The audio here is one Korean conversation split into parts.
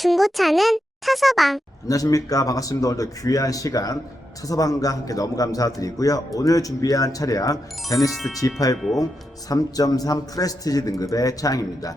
중고차는 차서방. 안녕하십니까 반갑습니다 오늘도 귀한 시간 차서방과 함께 너무 감사드리고요 오늘 준비한 차량 제네시스 G80 3.3 프레스티지 등급의 차량입니다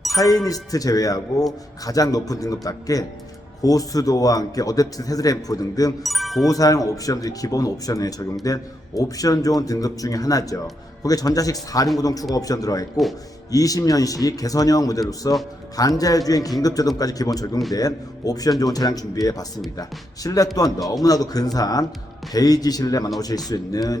파이니스트 제외하고 가장 높은 등급답게 고수도와 함께 어댑티브 헤드램프 등등 고사양 옵션들이 기본 옵션에 적용된 옵션 좋은 등급 중에 하나죠. 거기에 전자식 4륜 구동 추가 옵션 들어가 있고 20년식 개선형 모델로서 반자율주행 긴급제동까지 기본 적용된 옵션 좋은 차량 준비해 봤습니다. 실내 또한 너무나도 근사한 베이지 실내 만나보실 수 있는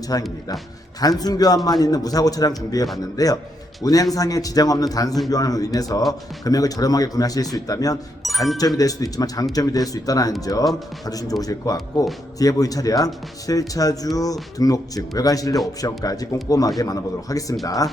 차량입니다. 단순 교환만 있는 무사고 차량 준비해 봤는데요. 운행상의 지장 없는 단순 교환으로 인해서 금액을 저렴하게 구매하실 수 있다면 단점이 될 수도 있지만 장점이 될 수 있다는 점 봐주시면 좋으실 것 같고 뒤에 보인 차량 실차주 등록증 외관 실내 옵션까지 꼼꼼하게 만나보도록 하겠습니다.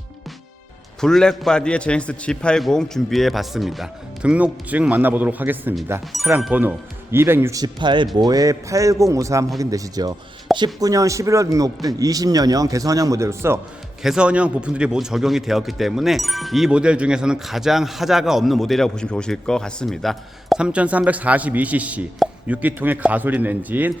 블랙바디의 제닉스 G80 준비해 봤습니다. 등록증 만나보도록 하겠습니다. 차량 번호 268 모에 8053 확인되시죠? 19년 11월 등록된 20년형 개선형 모델로서 개선형 부품들이 모두 적용이 되었기 때문에 이 모델 중에서는 가장 하자가 없는 모델이라고 보시면 좋으실 것 같습니다. 3342cc 6기통의 가솔린 엔진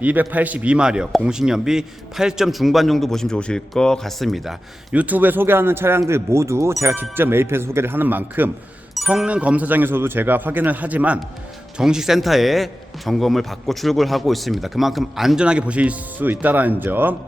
282마력 공식연비 8점 중반 정도 보시면 좋으실 것 같습니다. 유튜브에 소개하는 차량들 모두 제가 직접 매입해서 소개를 하는 만큼 성능 검사장에서도 제가 확인을 하지만 정식 센터에 점검을 받고 출고를 하고 있습니다. 그만큼 안전하게 보실 수 있다는 점.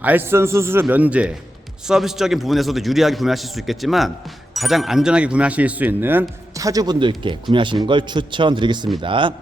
알선 수수료 면제, 서비스적인 부분에서도 유리하게 구매하실 수 있겠지만 가장 안전하게 구매하실 수 있는 차주분들께 구매하시는 걸 추천드리겠습니다.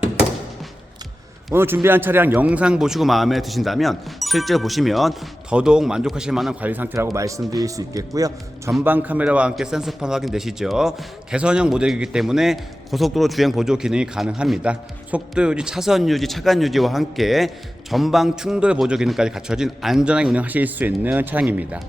오늘 준비한 차량 영상 보시고 마음에 드신다면 실제로 보시면 더더욱 만족하실 만한 관리 상태라고 말씀드릴 수 있겠고요. 전방 카메라와 함께 센서판 확인되시죠. 개선형 모델이기 때문에 고속도로 주행 보조 기능이 가능합니다. 속도 유지, 차선 유지, 차간 유지와 함께 전방 충돌 보조 기능까지 갖춰진 안전하게 운행하실 수 있는 차량입니다.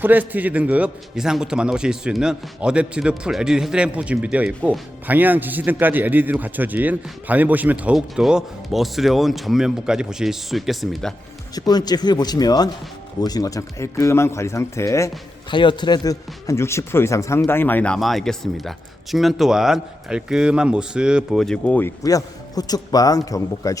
프레스티지 등급 이상부터 만나보실 수 있는 어댑티드 풀 LED 헤드램프 준비되어 있고 방향 지시 등까지 LED로 갖춰진 밤에 보시면 더욱더 멋스러운 전면부까지 보실 수 있겠습니다. 19인치 휠 보시면 보이신 것처럼 깔끔한 관리 상태 타이어 트레드 한 60% 이상 상당히 많이 남아 있겠습니다. 측면 또한 깔끔한 모습 보여지고 있고요. 후측방 경보까지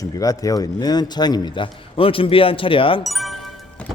준비가 되어 있는 차량입니다. 오늘 준비한 차량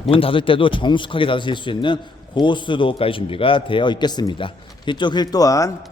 문 닫을 때도 정숙하게 닫으실 수 있는 고수도까지 준비가 되어 있겠습니다. 뒤쪽 휠 또한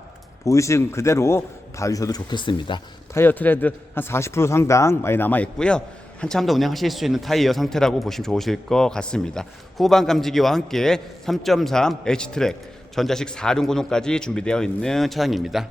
보이신 그대로 봐주셔도 좋겠습니다. 타이어 트레드 한 40% 상당 많이 남아 있고요. 한참 더 운행하실 수 있는 타이어 상태라고 보시면 좋으실 것 같습니다. 후방 감지기와 함께 3.3 H트랙 전자식 4륜 구동까지 준비되어 있는 차량입니다.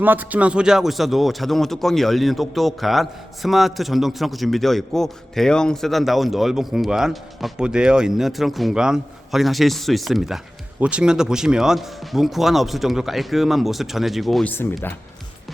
스마트 키만 소지하고 있어도 자동으로 뚜껑이 열리는 똑똑한 스마트 전동 트렁크 준비되어 있고 대형 세단다운 넓은 공간 확보되어 있는 트렁크 공간 확인하실 수 있습니다. 우측면도 보시면 문콕 하나 없을 정도로 깔끔한 모습 전해지고 있습니다.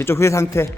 이쪽 휠 상태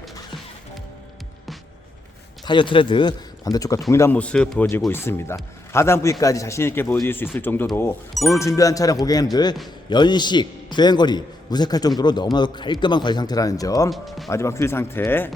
타이어 트레드 반대쪽과 동일한 모습 보여지고 있습니다. 하단 부위까지 자신 있게 보여질 수 있을 정도로 오늘 준비한 차량 고객님들 연식, 주행거리 무색할 정도로 너무나도 깔끔한 관리 상태라는 점 마지막 휠 상태.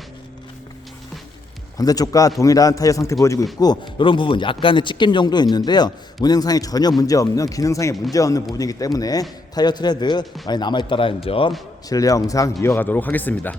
반대쪽과 동일한 타이어 상태 보여지고 있고 이런 부분 약간의 찢김 정도 있는데요. 운행상에 전혀 문제 없는 기능상에 문제 없는 부분이기 때문에 타이어 트레드 많이 남아있다는 점 실내 영상 이어가도록 하겠습니다.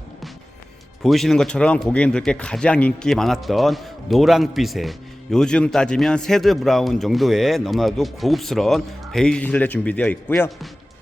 보이시는 것처럼 고객님들께 가장 인기 많았던 노랑빛의 요즘 따지면 새드 브라운 정도의 너무나도 고급스러운 베이지 실내 준비되어 있고요.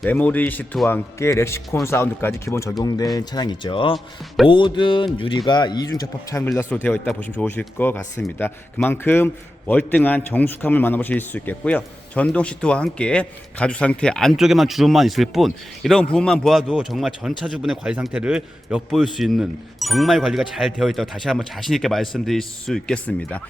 메모리 시트와 함께 렉시콘 사운드까지 기본 적용된 차량이죠. 모든 유리가 이중 접합 창글라스로 되어 있다 보시면 좋으실 것 같습니다. 그만큼 월등한 정숙함을 만나보실 수 있겠고요. 전동 시트와 함께 가죽 상태 안쪽에만 주름만 있을 뿐 이런 부분만 보아도 정말 전차주분의 관리 상태를 엿보일 수 있는 정말 관리가 잘 되어 있다고 다시 한번 자신 있게 말씀드릴 수 있겠습니다.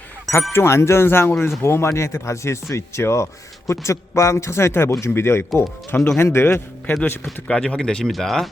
각종 안전 사항으로 인해서 보험 할인 혜택 받으실 수 있죠. 후측방 차선 이탈 모두 준비되어 있고 전동 핸들, 패들 시프트까지 확인되십니다.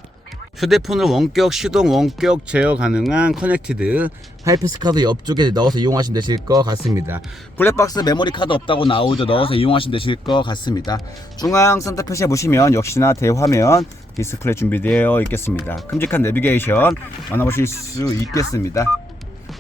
휴대폰을 원격 시동, 원격 제어 가능한 커넥티드 하이패스 카드 옆쪽에 넣어서 이용하시면 되실 것 같습니다. 블랙박스 메모리 카드 없다고 나오죠. 넣어서 이용하시면 되실 것 같습니다. 중앙 센터 표시에 보시면 역시나 대화면 디스플레이 준비되어 있겠습니다. 큼직한 내비게이션 만나보실 수 있겠습니다.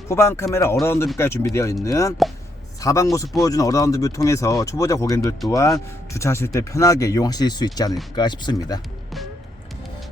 후방 카메라 어라운드 뷰까지 준비되어 있는 사방 모습 보여주는 어라운드 뷰 통해서 초보자 고객들 또한 주차하실 때 편하게 이용하실 수 있지 않을까 싶습니다.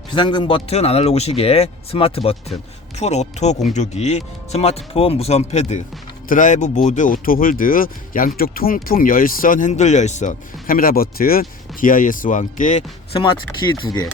비상등 버튼, 아날로그 시계, 스마트 버튼, 풀 오토 공조기, 스마트폰 무선 패드, 드라이브 모드 오토 홀드, 양쪽 통풍 열선, 핸들 열선, 카메라 버튼, DIS와 함께 스마트 키 2개,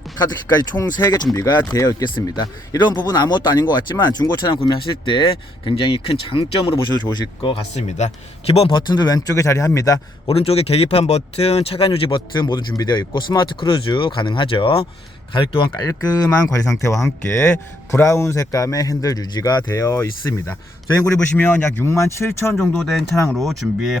카드키까지 총 3개 준비가 되어 있겠습니다. 이런 부분 아무것도 아닌 것 같지만 중고 차량 구매하실 때 굉장히 큰 장점으로 보셔도 좋으실 것 같습니다. 기본 버튼들 왼쪽에 자리합니다. 오른쪽에 계기판 버튼, 차간 유지 버튼 모두 준비되어 있고 스마트 크루즈 가능하죠. 가죽 또한 깔끔한 관리 상태와 함께 브라운 색감의 핸들 유지가 되어 있습니다. 주행거리 보시면 약 6만 7천 정도 된 차량으로 준비해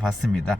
봤습니다.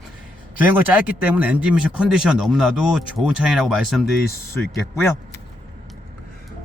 주행거리 짧기 때문에 엔진 미션 컨디션 너무나도 좋은 차량이라고 말씀드릴 수 있겠고요.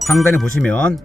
상단에 보시면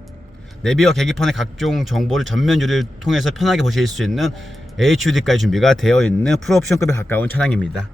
내비와 계기판의 각종 정보를 전면 유리를 통해서 편하게 보실 수 있는 HUD까지 준비가 되어 있는 풀옵션급에 가까운 차량입니다.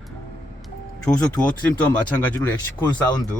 조수석 도어 트림 또한 마찬가지로 렉시콘 사운드,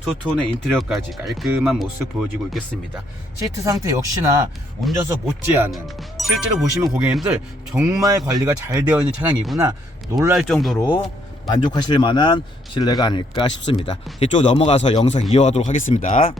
투톤의 인테리어까지 깔끔한 모습 보여지고 있겠습니다. 시트 상태 역시나 운전석 못지않은 실제로 보시면 고객님들 정말 관리가 잘 되어 있는 차량이구나 놀랄 정도로 만족하실 만한 실내가 아닐까 싶습니다. 뒤쪽 넘어가서 영상 이어가도록 하겠습니다.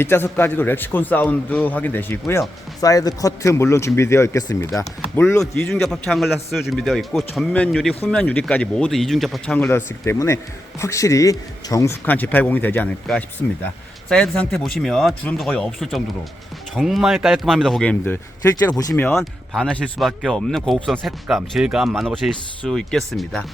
뒷좌석까지도 렉시콘 사운드 확인되시고요. 사이드 커튼 물론 준비되어 있겠습니다. 물론 이중 접합 창글라스 준비되어 있고 전면 유리, 후면 유리까지 모두 이중 접합 창글라스이기 때문에 확실히 정숙한 G80이 되지 않을까 싶습니다. 사이드 상태 보시면 주름도 거의 없을 정도로 정말 깔끔합니다 고객님들 실제로 보시면 반하실 수밖에 없는 고급성 색감 질감 만나보실 수 있겠습니다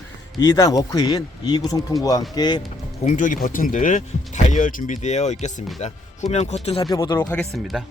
2단 워크인 2구 송풍구와 함께 공조기 버튼들 다이얼 준비되어 있겠습니다 후면 커튼 살펴보도록 하겠습니다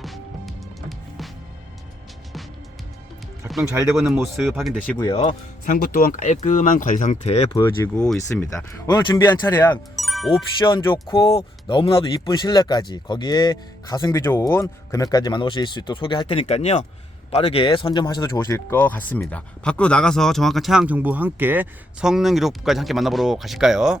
작동 잘 되고 있는 모습 확인되시고요. 상부 또한 깔끔한 관리 상태 보여지고 있습니다. 오늘 준비한 차량 옵션 좋고 너무나도 이쁜 실내까지 거기에 가성비 좋은 금액까지 만나보실 수 있도록 소개할 테니까요. 빠르게 선점하셔도 좋으실 것 같습니다. 밖으로 나가서 정확한 차량 정보와 함께 성능 기록부까지 함께 만나보러 가실까요?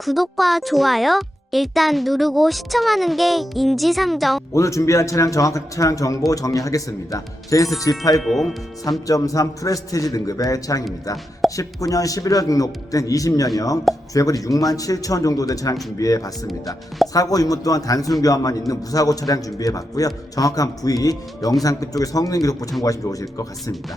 구독과 좋아요 일단 누르고 시청하는 게 인지상정. 오늘 준비한 차량 정확한 차량 정보 정리하겠습니다. 제네스 G80 3.3 프레스티지 등급의 차량입니다. 19년 11월 등록된 20년형 주행거리 6만 7천 정도 된 차량 준비해 봤습니다. 사고 유무 또한 단순 교환만 있는 무사고 차량 준비해 봤고요. 정확한 부위 영상 끝 쪽에 성능 기록부 참고하시면 좋으실 것 같습니다.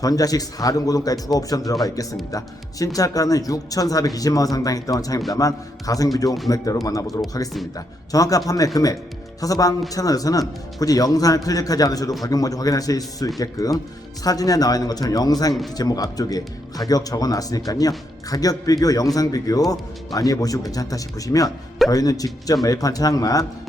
전자식 4륜 고동까지 추가 옵션 들어가 있겠습니다. 신차가는 6,420만 원 상당 했던 차량입니다만 가성비 좋은 금액대로 만나보도록 하겠습니다. 정확한 판매 금액 사서방 채널에서는 굳이 영상을 클릭하지 않으셔도 가격 먼저 확인하실 수 있게끔 사진에 나와 있는 것처럼 영상 제목 앞쪽에 가격 적어 놨으니까요. 가격 비교, 영상 비교 많이 해보시고 괜찮다 싶으시면 저희는 직접 매입한 차량만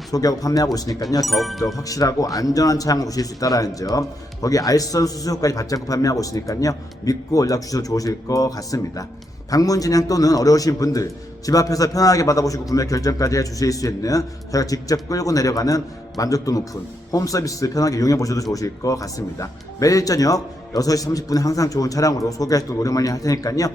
소개하고 판매하고 있으니까요. 더욱더 확실하고 안전한 차량을 보실 수 있다는 점 거기 알선 수수료까지 받지 않고 판매하고 있으니까요. 믿고 연락 주셔도 좋으실 것 같습니다. 방문 진행 또는 어려우신 분들 집 앞에서 편하게 받아보시고 구매 결정까지 해주실 수 있는 저희가 직접 끌고 내려가는 만족도 높은 홈 서비스 편하게 이용해 보셔도 좋으실 것 같습니다. 매일 저녁 6시 30분에 항상 좋은 차량으로 소개하시도록 노력 많이 할 테니까요.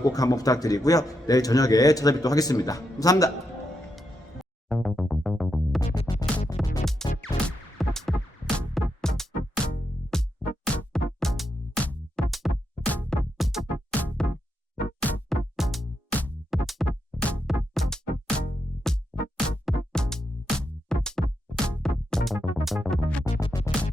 꼭 한번 부탁드리고요. 내일 저녁에 찾아뵙도록 하겠습니다. 감사합니다.